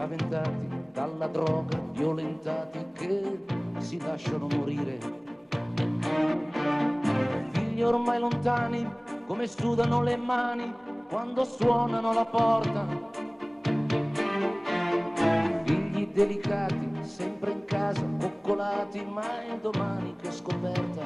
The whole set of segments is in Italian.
spaventati dalla droga, violentati che si lasciano morire. Figli ormai lontani, come sudano le mani quando suonano la porta. Figli delicati, sempre in casa, coccolati, ma è domani che scoperta.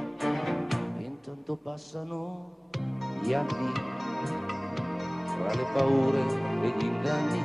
Intanto passano gli anni, tra le paure e gli inganni,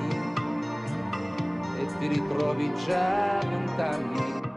e ti ritrovi già vent'anni.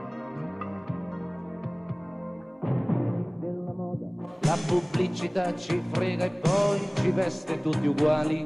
La pubblicità ci frega e poi ci veste tutti uguali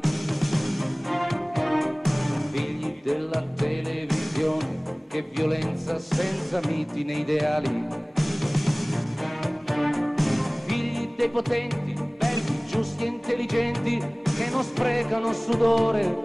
figli della televisione, che violenza senza miti né ideali. Figli dei potenti, belli, giusti e intelligenti, che non sprecano sudore.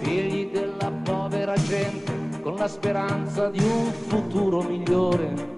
Figli della povera gente, con la speranza di un futuro migliore.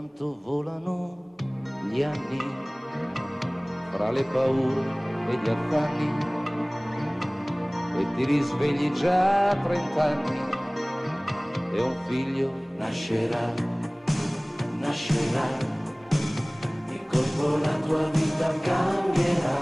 E intanto volano gli anni, fra le paure e gli affanni e ti risvegli già a trent'anni e un figlio nascerà, nascerà, di colpo la tua vita cambierà,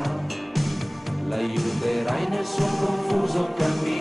l'aiuterai nel suo confuso cammino,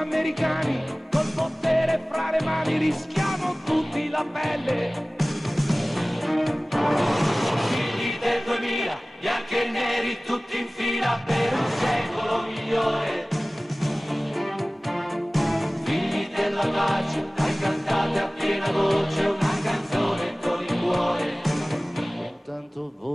americani, col potere fra le mani, rischiamo tutti la pelle. Figli del 2000, bianchi e neri tutti in fila per un secolo migliore. Figli della pace,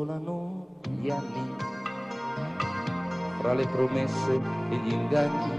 volano gli anni, fra le promesse e gli inganni,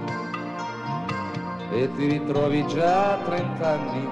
e ti ritrovi già a trent'anni,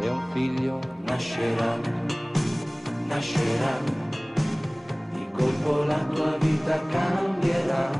e un figlio nascerà nascerà, di colpo la tua vita cambierà,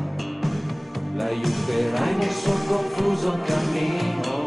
l'aiuterai nel suo confuso cammino,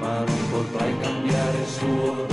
ma non potrai cambiare il suo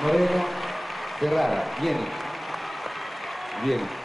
Moreno, Ferrara, viene. Viene.